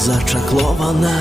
зачаклована,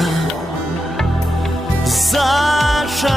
зачарована,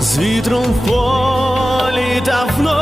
з вітром в полі давно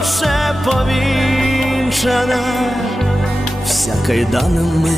вже повінчана, вся кайданами,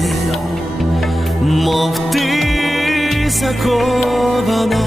мов ти закована,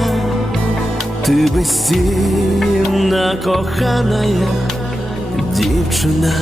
ти безцінна кохана дівчина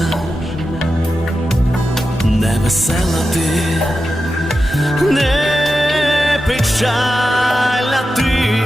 невесела ти, не печальна ти,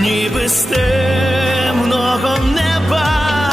ніби з темного неба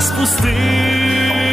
спустилася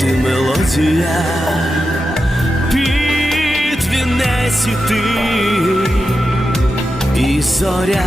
ти мелодія, під вінець і ти, і зоря,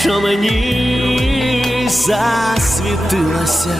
що мені засвітилася.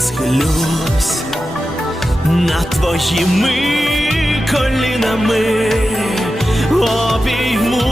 Я схилюсь над твоїми колінами, обійму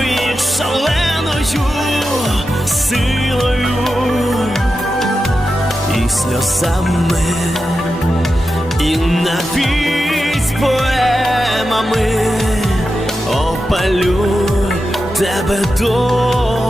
їх шаленою силою і сльозами, і навіть поемами. Опалю тебе добру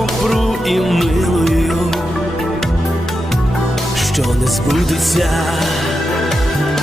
не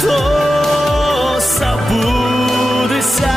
то забудеться,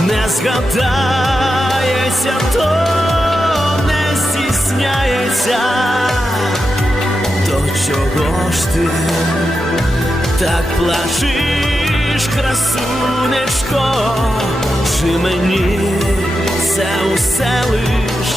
не згадається, то не здійсняється, до чого ж ти так плачеш, красунечко, чи мені це усе лиш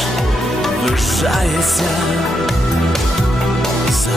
лишається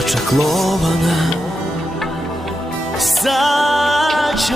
зачаклована, зачарована,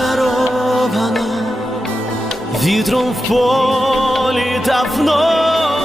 вітром в полі давно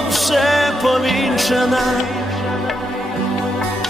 вже повінчана,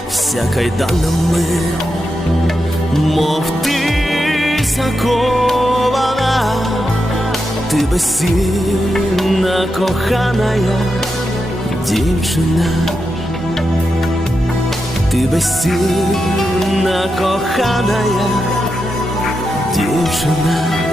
вся кайданами, мов ти закована, ти безцінна кохана дівчина ти безцінна кохана дівчина.